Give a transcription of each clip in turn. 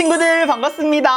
친구들 반갑습니다.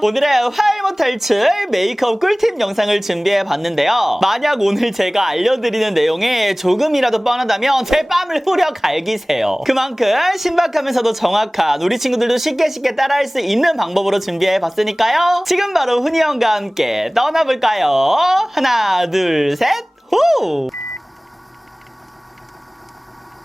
오늘의 화해못 탈출 메이크업 꿀팁 영상을 준비해 봤는데요. 만약 오늘 제가 알려드리는 내용이 조금이라도 뻔하다면 제 뺨을 후려 갈기세요. 그만큼 신박하면서도 정확한 우리 친구들도 쉽게 쉽게 따라할 수 있는 방법으로 준비해 봤으니까요. 지금 바로 훈이 형과 함께 떠나볼까요? 하나, 둘, 셋, 후!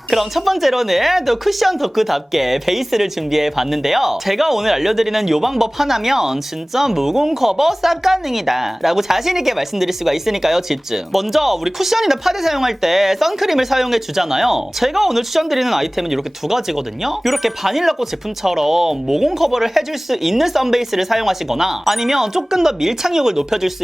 그럼 첫 번째로는 또 쿠션 덕후답게 베이스를 준비해 봤는데요. 제가 오늘 알려드리는 요 방법 하나면 진짜 모공 커버 쌉 가능이다 라고 자신있게 말씀드릴 수가 있으니까요, 집중. 먼저 우리 쿠션이나 파데 사용할 때 선크림을 사용해 주잖아요. 제가 오늘 추천드리는 아이템은 이렇게 두 가지거든요. 이렇게 바닐라꽃 제품처럼 모공 커버를 해줄 수 있는 선베이스를 사용하시거나 아니면 조금 더 밀착력을 높여줄 수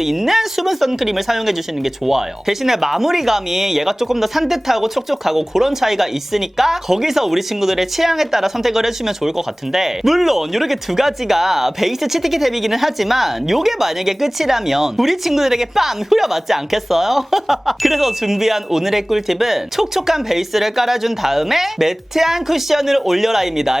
있는 수분 선크림을 사용해 주시는 게 좋아요. 대신에 마무리감이 얘가 조금 더 산뜻하고 촉촉하고 그런 차이가 있으니까 거기서 우리 친구들의 취향에 따라 선택을 해주면 좋을 것 같은데 물론 이렇게 두 가지가 베이스 치트키 탭이기는 하지만 요게 만약에 끝이라면 우리 친구들에게 빰 후려맞지 않겠어요? 그래서 준비한 오늘의 꿀팁은 촉촉한 베이스를 깔아준 다음에 매트한 쿠션을 올려라입니다.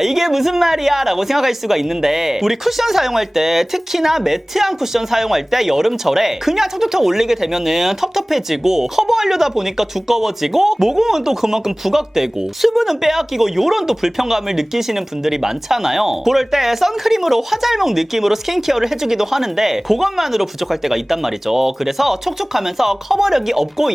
이게 무슨 말이야? 라고 생각할 수가 있는데 우리 쿠션 사용할 때 특히나 매트한 쿠션 사용할 때 여름철에 그냥 톡톡톡 올리게 되면은 텁텁해지고 커버하려다 보니까 두꺼워지고 모공은 또 그만큼 부각되고 수분은 빼앗기고 요런 또 불편감을 느끼시는 분들이 많잖아요. 그럴 때 선크림으로 화잘먹 느낌으로 스킨케어를 해주기도 하는데 그것만으로 부족할 때가 있단 말이죠. 그래서 촉촉하면서 커버력이 없고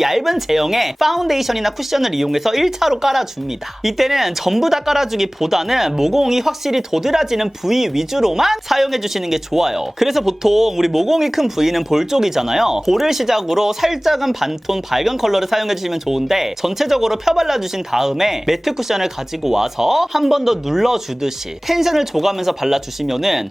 얇은 제형의 파운데이션이나 쿠션을 이용해서 1차로 깔아줍니다. 이때는 전부 다 깔아주기보다는 모공이 확실히 도드라지는 부위 위주로만 사용해주시는 게 좋아요. 그래서 보통 우리 모공이 큰 부위는 볼 쪽이잖아요. 볼을 시작으로 살짝은 반톤 밝은 컬러를 사용해주시면 좋은데 전체적으로 펴발라주신 다음에 매트 쿠션을 가지고 와서 한 번 더 눌러주듯이 텐션을 줘가면서 발라주시면은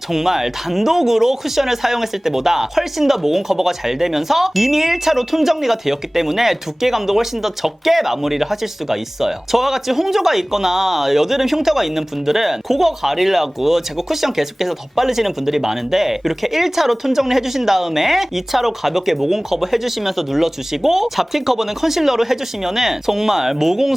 정말 단독으로 쿠션을 사용했을 때보다 훨씬 더 모공 커버가 잘 되면서 이미 1차로 톤 정리가 되었기 때문에 두께감도 훨씬 더 적게 마무리를 하실 수가 있어요. 저와 같이 홍조가 있거나 여드름 흉터가 있는 분들은 그거 가리려고 제거 쿠션 계속해서 덧바르시는 분들이 많은데 이렇게 1차로 톤 정리 해주신 다음에 2차로 가볍게 모공 커버 해주시면서 눌러주시고 잡티 커버는 컨실러로 해주시면은 정말 모공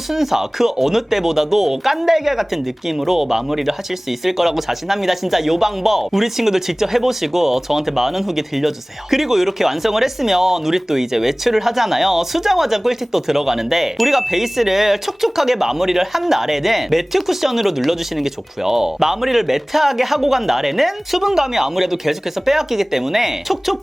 순사 그 어느 때보다도 깐달걀 같은 느낌으로 마무리를 하실 수 있을 거라고 자신합니다. 진짜 이 방법 우리 친구들 직접 해보시고 저한테 많은 후기 들려주세요. 그리고 이렇게 완성을 했으면 우리 또 이제 외출을 하잖아요. 수정 화장 꿀팁도 들어가는데 우리가 베이스를 촉촉하게 마무리를 한 날에는 매트 쿠션으로 눌러주시는 게 좋고요. 마무리를 매트하게 하고 간 날에는 수분감이 아무래도 계속해서 빼앗기기 때문에 촉촉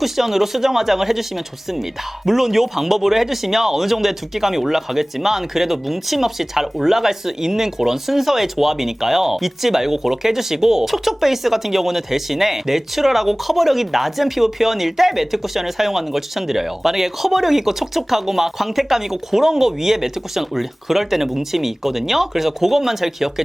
쿠션으로 수정 화장을 해주시면 좋습니다. 물론 이 방법으로 해주시면 어느 정도의 두께감이 올라가겠지만 그래도 뭉침 없이 잘 올라갈 수 있는 그런 순서의 조합이니까요. 잊지 말고 그렇게 해주시고 촉촉 베이스 같은 경우는 대신에 내추럴하고 커버력이 낮은 피부 표현일 때 매트 쿠션을 사용하는 걸 추천드려요. 만약에 커버력 있고 촉촉하고 막 광택감 있고 그런 거 위에 매트 쿠션 올려 그럴 때는 뭉침이 있거든요. 그래서 그것만 잘 기억해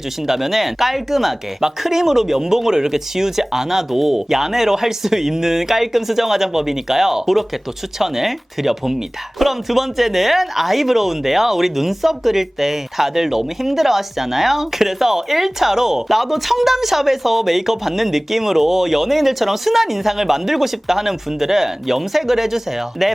주신다면은 깔끔하게 막 크림으로 면봉으로 이렇게 지우지 않아도 야매로 할 수 있는 깔끔 수정 화장법이니까요. 그렇게 또 추천을 드려봅니다. 그럼 두 번째는 아이브로우인데요. 우리 눈썹 그릴 때 다들 너무 힘들어 하시잖아요. 그래서 1차로 나도 청담샵에서 메이크업 받는 느낌으로 연예인들처럼 순한 인상을 만들고 싶다 하는 분들은 염색을 해주세요. 네,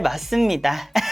맞습니다.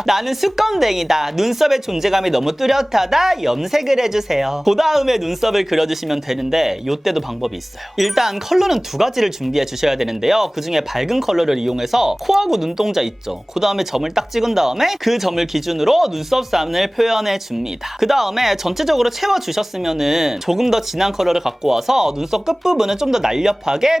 나는 수건댕이다. 눈썹의 존재감이 너무 뚜렷하다. 염색을 해주세요. 그 다음에 눈썹을 그려주시면 되는데 이때도 방법이 있어요. 일단 컬러는 두 가지를 준비해 주셔야 되는데요. 그 중에 밝은 컬러를 이용해서 코하고 눈동자 있죠. 그 다음에 점을 딱 찍은 다음에 그 점을 기준으로 눈썹 쌈을 표현해 줍니다. 그 다음에 전체적으로 채워 주셨으면은 조금 더 진한 컬러를 갖고 와서 눈썹 끝부분은 좀더 날렵하게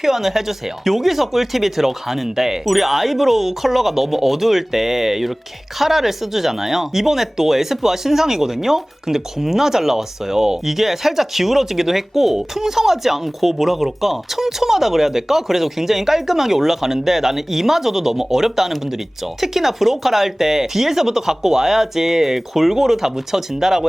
표현을 해주세요. 여기서 꿀팁이 들어가는데 우리 아이브로우 컬러가 너무 어두울 때 이렇게 카라를 쓰주잖아요. 이번에 또 에스쁘아 신상이거든요. 근데 겁나 잘 나왔어요. 이게 살짝 기울어지기도 했고 풍성하지 않고 뭐라 그럴까 촘촘하다 그래야 될까? 그래서 굉장히 깔끔하게 올라가는데 나는 이마저도 너무 어렵다 하는 분들 있죠. 특히나 브로우 카라 할 때 뒤에서부터 갖고 와야지 골고루 다 묻혀진다라고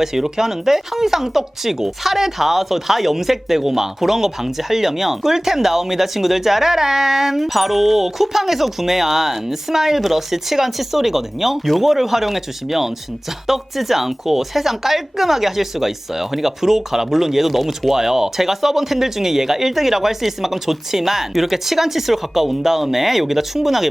해서 이렇게 하는데 항상 떡지고 살에 닿아서 다 염색되고 막 그런 거 방지하려면 꿀템 나옵니다 친구들 짜라란 바로 쿠팡에서 구매한 스마일 브러쉬 치간 칫솔이거든요 하거든요. 요거를 활용해 주시면 진짜 떡지지 않고 세상 깔끔하게 하실 수가 있어요. 그러니까 브로우 카라 물론 얘도 너무 좋아요. 제가 써본 템들 중에 얘가 1등이라고 할 수 있을 만큼 좋지만 이렇게 치간치스로 가까운 다음에 여기다 충분하게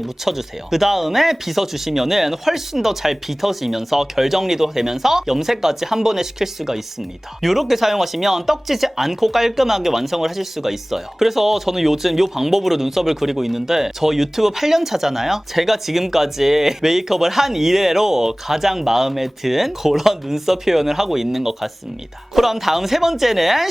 묻혀주세요. 그 다음에 빗어주시면은 훨씬 더 잘 빗어지면서 결 정리도 되면서 염색까지 한 번에 시킬 수가 있습니다. 이렇게 사용하시면 떡지지 않고 깔끔하게 완성을 하실 수가 있어요. 그래서 저는 요즘 이 방법으로 눈썹을 그리고 있는데 저 유튜브 8년 차잖아요. 제가 지금까지 메이크업을 한 이래로 가장 마음에 든 그런 눈썹 표현을 하고 있는 것 같습니다. 그럼 다음 세 번째는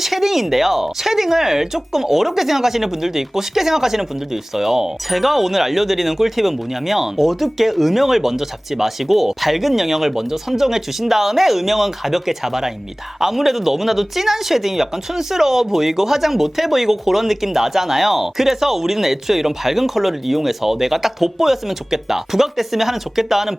쉐딩인데요. 쉐딩을 조금 어렵게 생각하시는 분들도 있고 쉽게 생각하시는 분들도 있어요. 제가 오늘 알려드리는 꿀팁은 뭐냐면 어둡게 음영을 먼저 잡지 마시고 밝은 영역을 먼저 선정해 주신 다음에 음영은 가볍게 잡아라입니다. 아무래도 너무나도 진한 쉐딩이 약간 촌스러워 보이고 화장 못해 보이고 그런 느낌 나잖아요. 그래서 우리는 애초에 이런 밝은 컬러를 이용해서 내가 딱 돋보였으면 좋겠다. 부각됐으면 하는 좋겠다 하는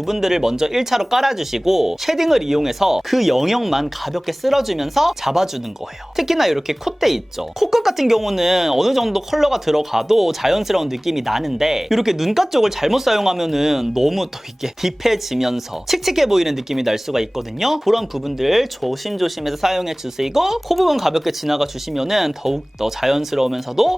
부분들을 먼저 1차로 깔아주시고 쉐딩을 이용해서 그 영역만 가볍게 쓸어주면서 잡아주는 거예요. 특히나 이렇게 콧대 있죠. 코끝 같은 경우는 어느 정도 컬러가 들어가도 자연스러운 느낌이 나는데 이렇게 눈가 쪽을 잘못 사용하면은 너무 더 이게 딥해지면서 칙칙해 보이는 느낌이 날 수가 있거든요. 그런 부분들 조심조심해서 사용해 주시고 코 부분 가볍게 지나가 주시면은 더욱 더 자연스러우면서도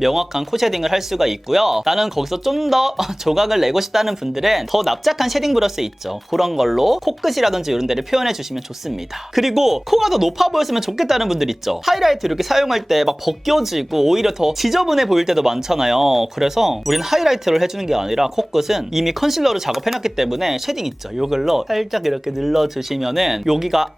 명확한 코 쉐딩을 할 수가 있고요. 나는 거기서 좀 더 조각을 내고 싶다는 분들은 더 납작한 쉐딩 브러쉬 있죠. 그런 걸로 코끝이라든지 이런 데를 표현해 주시면 좋습니다. 그리고 코가 더 높아 보였으면 좋겠다는 분들 있죠. 하이라이트 이렇게 사용할 때 막 벗겨지고 오히려 더 지저분해 보일 때도 많잖아요. 그래서 우리는 하이라이트를 해주는 게 아니라 코끝은 이미 컨실러로 작업해놨기 때문에 쉐딩 있죠. 이걸로 살짝 이렇게 눌러주시면은 여기가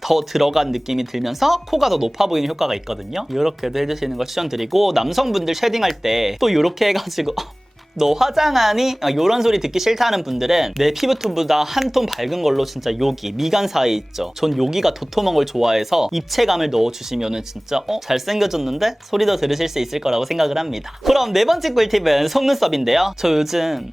더 들어간 느낌이 들면서 코가 더 높아 보이는 효과가 있거든요. 이렇게도 해주시는 걸 추천드리고 남성분들 쉐딩할 때 또 이렇게 해가지고 너 화장하니? 아, 요런 소리 듣기 싫다는 분들은 내 피부톤보다 한 톤 밝은 걸로 진짜 여기 미간 사이에 있죠. 전 여기가 도톰한 걸 좋아해서 입체감을 넣어주시면은 진짜 어? 잘생겨졌는데? 소리도 들으실 수 있을 거라고 생각을 합니다. 그럼 네 번째 꿀팁은 속눈썹인데요. 저 요즘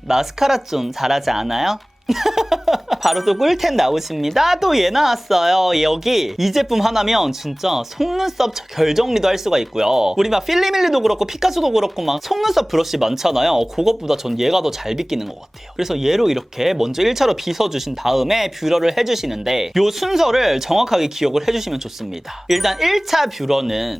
마스카라 좀 잘하지 않아요? 바로 또 꿀템 나오십니다. 또 얘 나왔어요. 여기 이 제품 하나면 진짜 속눈썹 결 정리도 할 수가 있고요. 우리 막 필리밀리도 그렇고 피카소도 그렇고 막 속눈썹 브러쉬 많잖아요. 그것보다 전 얘가 더 잘 빗기는 것 같아요. 그래서 얘로 이렇게 먼저 1차로 빗어주신 다음에 뷰러를 해주시는데 이 순서를 정확하게 기억을 해주시면 좋습니다. 일단 1차 뷰러는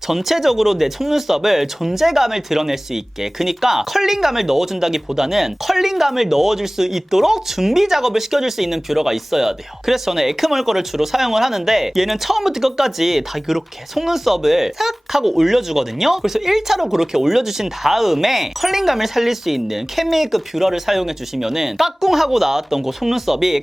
전체적으로 내 속눈썹을 존재감을 드러낼 수 있게 그니까 컬링감을 넣어준다기보다는 컬링감을 넣어줄 수 있도록 준비 작업을 시켜줄 수 있는 뷰러가 있어야 돼요. 그래서 저는 에크멀 거를 주로 사용을 하는데 얘는 처음부터 끝까지 다 이렇게 속눈썹을 싹 하고 올려주거든요. 그래서 1차로 그렇게 올려주신 다음에 컬링감을 살릴 수 있는 캔메이크 뷰러를 사용해 주시면은 까꿍하고 나왔던 그 속눈썹이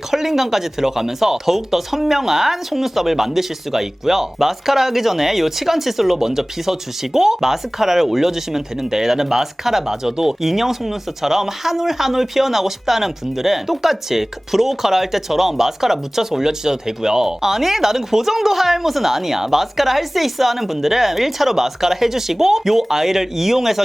컬링감까지 들어가면서 더욱더 선명한 속눈썹을 만드실 수가 있고요. 마스카라 하기 전에 이 치간 칫솔로 먼저 빗어주시고 마스카라를 올려주시면 되는데 나는 마스카라마저도 인형 속눈썹처럼 한 올 한 올 피어나고 싶다는 분들은 똑같이 브로우 카라 할 때처럼 마스카라 묻혀서 올려주셔도 되고요. 아니 나는 그 정도 할 못은 아니야. 마스카라 할 수 있어 하는 분들은 1차로 마스카라 해주시고 이 아이를 이용해서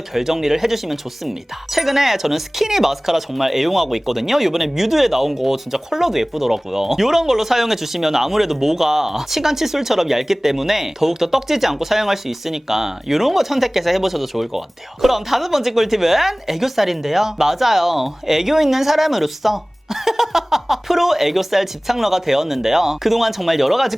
결 정리를 해주시면 좋습니다. 최근에 저는 스키니 마스카라 정말 애용하고 있거든요. 이번에 뮤드에 나온 거 진짜 컬러도 예쁘더라고요. 이런 걸로 사용해 주시면 아무래도 모가 치간 칫솔처럼 얇기 때문에 더욱더 떡지지 않고 사용할 수 있으니까 이런 거 선택해서 해보셔도 좋을 것 같아요. 그럼 다섯 번째 꿀팁은 애교살인데요. 맞아요. 애교 있는 사람으로서 프로 애교살 집착러가 되었는데요. 그동안 정말 여러 가지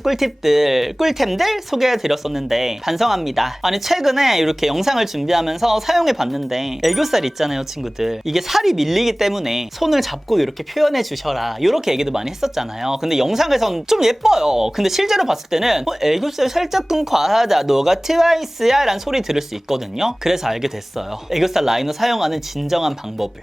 꿀팁들, 꿀템들 소개해 드렸었는데 반성합니다. 아니 최근에 이렇게 영상을 준비하면서 사용해 봤는데 애교살 있잖아요, 친구들. 이게 살이 밀리기 때문에 손을 잡고 이렇게 표현해 주셔라. 이렇게 얘기도 많이 했었잖아요. 근데 영상에선 좀 예뻐요. 근데 실제로 봤을 때는 어, 애교살 살짝 좀 과하다. 너가 트와이스야 라는 소리 들을 수 있거든요. 그래서 알게 됐어요. 애교살 라이너 사용하는 진정한 방법을.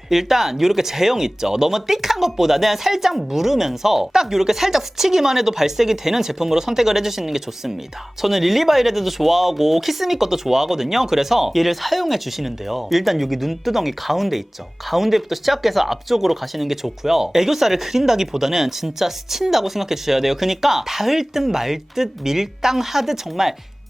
일단 이렇게 제형 있죠. 너무 띡한 것보다는 살짝 무르면서 딱 이렇게 살짝 스치기만 해도 발색이 되는 제품으로 선택을 해주시는 게 좋습니다. 저는 릴리바이레드도 좋아하고 키스미 것도 좋아하거든요. 그래서 얘를 사용해 주시는데요. 일단 여기 눈두덩이 가운데 있죠. 가운데부터 시작해서 앞쪽으로 가시는 게 좋고요. 애교살을 그린다기보다는 진짜 스친다고 생각해 주셔야 돼요. 그러니까 닿을 듯 말 듯 밀당하듯 정말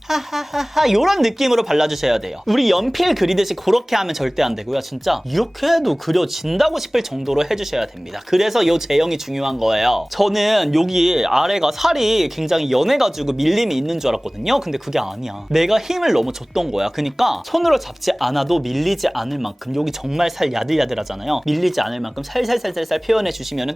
하하하하 이런 느낌으로 발라주셔야 돼요. 우리 연필 그리듯이 그렇게 하면 절대 안 되고요. 진짜 이렇게 해도 그려진다고 싶을 정도로 해주셔야 됩니다. 그래서 이 제형이 중요한 거예요. 저는 여기 아래가 살이 굉장히 연해가지고 밀림이 있는 줄 알았거든요. 근데 그게 아니야. 내가 힘을 너무 줬던 거야. 그러니까 손으로 잡지 않아도 밀리지 않을 만큼 여기 정말 살 야들야들하잖아요. 밀리지 않을 만큼 살살살살살 표현해 주시면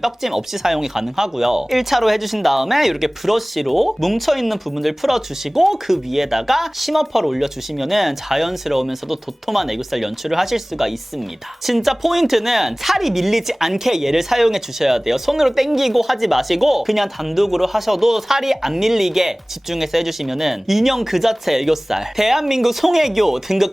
떡짐 없이 사용이 가능하고요. 1차로 해주신 다음에 이렇게 브러쉬로 뭉쳐있는 부분들 풀어주시고 그 위에 다가 심어퍼를 올려주시면 자연스러우면서도 도톰한 애교살 연출을 하실 수가 있습니다. 진짜 포인트는 살이 밀리지 않게 얘를 사용해 주셔야 돼요. 손으로 당기고 하지 마시고 그냥 단독으로 하셔도 살이 안 밀리게 집중해서 해주시면 인형 그 자체 애교살 대한민국 송혜교 등극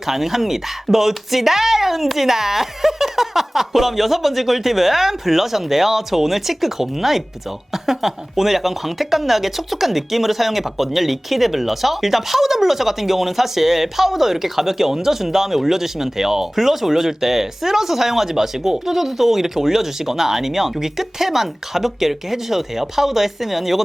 가능합니다. 멋지다 연진아. 그럼 여섯 번째 꿀팁은 블러셔인데요. 저 오늘 치크 겁나 이쁘죠? 오늘 약간 광택감 나게 촉촉한 느낌으로 사용해 봤거든요. 리퀴드 블러셔. 일단 파 우더 블러셔 같은 경우는 사실 파우더 이렇게 가볍게 얹어준 다음에 올려주시면 돼요. 블러셔 올려줄 때 쓸어서 사용하지 마시고 뚜두두둑 이렇게 올려주시거나 아니면 여기 끝에만 가볍게 이렇게 해주셔도 돼요. 파우더 했으면 이거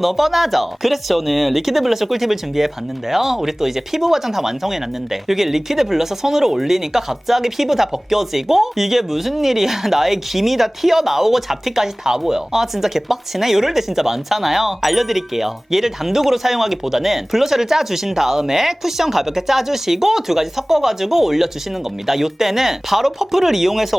너무 뻔하죠? 그래서 저는 리퀴드 블러셔 꿀팁을 준비해 봤는데요. 우리 또 이제 피부 화장 다 완성해 놨는데 여기 리퀴드 블러셔 손으로 올리니까 갑자기 피부 다 벗겨지고 이게 무슨 일이야 나의 김이 다 튀어나오고 잡티까지 다 보여 아 진짜 개빡치네 이럴 때 진짜 많잖아요 알려드릴게요 얘를 단독으로 사용하기보다는 블러셔를 짜주신 다음 에 쿠션 가볍게 짜주시고 두 가지 섞어가지고 올려주시는 겁니다. 요때는 바로 퍼프를 이용해서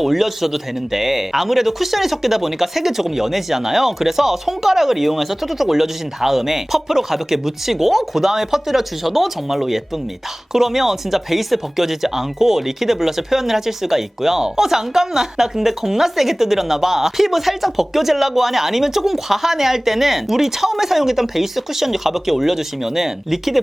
올려주셔도 되는데 아무래도 쿠션이 섞이다 보니까 색이 조금 연해지잖아요. 그래서 손가락을 이용해서 툭툭툭 올려주신 다음에 퍼프로 가볍게 묻히고 그 다음에 퍼뜨려 주셔도 정말로 예쁩니다. 그러면 진짜 베이스 벗겨지지 않고 리퀴드 블러셔 표현을 하실 수가 있고요. 어 잠깐만. 나 근데 겁나 세게 두드렸나봐. 피부 살짝 벗겨지려고 하네 아니면 조금 과하네 할 때는 우리 처음에 사용했던 베이스 쿠션도 가볍게 올려주시면은 리퀴드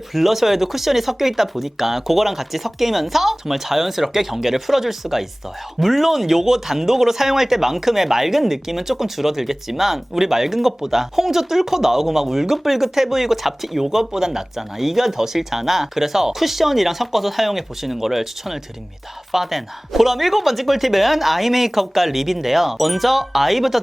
블러셔에도 쿠션이 섞여 있다 보니까 그거랑 같이 섞이면서 정말 자연스럽게 경계를 풀어줄 수가 있어요. 물론 요거 단독으로 사용할 때만큼의 맑은 느낌은 조금 줄어들겠지만 우리 맑은 것보다 홍조 뚫고 나오고 막 울긋불긋해 보이고 잡티 요것보단 낫잖아. 이건 더 싫잖아. 그래서 쿠션이랑 섞어서 사용해 보시는 거를 추천을 드립니다. 파데나. 그럼 일곱 번째 꿀팁은 아이 메이크업과 립인데요. 먼저 아이부터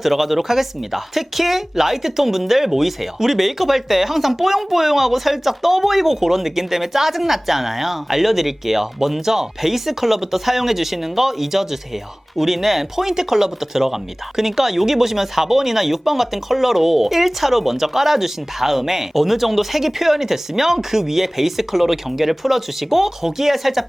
들어가도록 하겠습니다. 특히 라이트 톤 분들 모이세요. 우리 메이크업 할 때 항상 뽀용뽀용하고 살짝 떠 보이고 그런 느낌 때문에 짜증났잖아요. 알려드릴게요. 먼저 베이스 컬러부터 사용해 주시는 거 잊어주세요 우리는 포인트 컬러부터 들어갑니다. 그러니까 여기 보시면 4번이나 6번 같은 컬러로 1차로 먼저 깔아주신 다음에 어느 정도 색이 표현이 됐으면 그 위에 베이스 컬러로 경계를 풀어주시고 거기에 살짝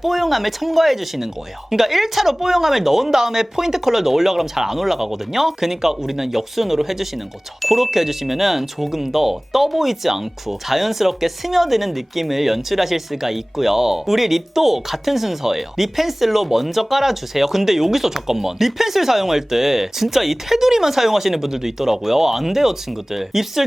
뽀용함을 첨가해 주시는 거예요. 그러니까 1차로 뽀용함을 넣은 다음에 포인트 컬러를 넣으려고 하면 잘 안 올라가거든요. 그러니까 우리는 역순으로 해주시는 거죠. 그렇게 해주시면은 조금 더 떠 보이지 않고 자연스럽게 스며드는 느낌을 연출하실 수가 있고요. 우리 립도 같은 순서예요. 립 펜슬로 먼저 깔아주세요. 근데 여기서 잠깐 만. 립 펜슬 사용할 때 진짜 이 테두리만 사용하시는 분들도 있더라고요. 안 돼요 친구들. 입술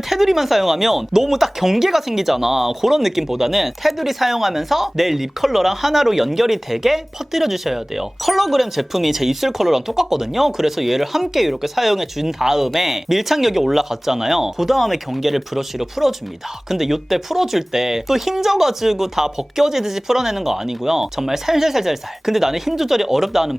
테두리만 사용하면 너무 딱 경계가 생기잖아. 그런 느낌보다는 테두리 사용하면서 내 립 컬러랑 하나로 연결이 되게 퍼뜨려 주셔야 돼요. 컬러그램 제품이 제 입술 컬러랑 똑같거든요. 그래서 얘를 함께 이렇게 사용해 준 다음에 밀착력이 올라갔잖아요. 그 다음에 경계를 브러쉬로 풀어줍니다. 근데 이때 풀어줄 때 또 힘줘가지고 다 벗겨지듯이 풀어내는 거 아니고요. 정말 살살살살살. 근데 나는 힘 조절이 어렵다 하는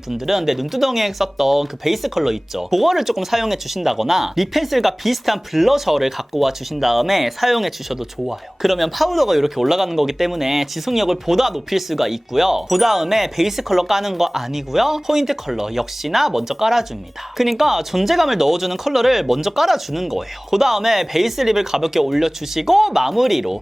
분들은 내 눈두덩이 에 썼던 그 베이스 컬러 있죠. 그거를 조금 사용해 주신다거나 립 펜슬과 비슷한 블러셔를 갖고 와 주신 다음에 사용해 주셔도 좋아요. 그러면 파우더가 이렇게 올라가는 거기 때문에 지속력을 보다 높일 수가 있고요. 그 다음에 베이스 컬러 까는 거 아니고요. 포인트 컬러 역시나 먼저 깔아줍니다. 그러니까 존재감을 넣어주는 컬러를 먼저 깔아주는 거예요. 그 다음에 베이스 립을 가볍게 올려주시고 마무리로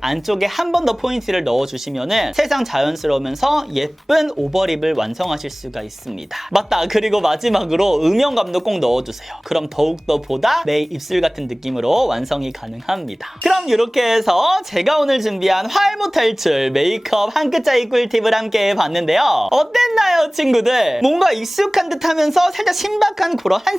안쪽에 한 번 더 포인트를 넣어주시면은 세상 자연스러우면서 예쁜 오버립을 완성하실 수가 있습니다. 맞다. 그리고 마지막으로 음영 감도 꼭 넣어주세요. 그럼 더욱더 보다 내 입술 같은 느낌으로 완성이 가능합니다. 그럼 이렇게 해서 제가 오늘 준비한 활모 탈출 메이크업 한 글자의 꿀팁을 함께 봤는데요. 어땠나요 친구들? 뭔가 익숙한 듯 하면서 살짝 신박한 그런 한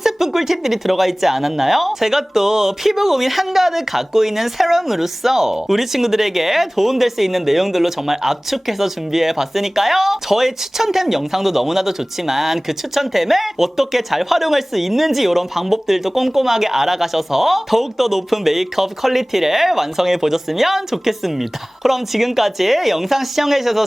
스푼 꿀팁들이 들어가 있지 않았나요? 제가 또 피부 고민 한가득 갖고 있는 세럼으로서 우리 친구들에게 도움될 수 있는 내용들로 정말 압축해서 준비해 봤으니까요. 저의 추천템 영상도 너무나도 좋지만 그 추천템을 어떻게 잘 활용할 수 있는지 이런 방법들도 꼼꼼하게 알아가셔서 더욱더 높은 메이크업 퀄리티를 완성해 보셨으면 좋겠습니다. 그럼 지금까지 영상 시청해주셔서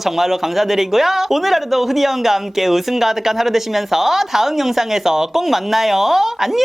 정말로 감사드리고요. 오늘 하루도 흔히 형과 함께 웃음 가득한 하루 되시면서 다음 영상에서 꼭 만나요. 안녕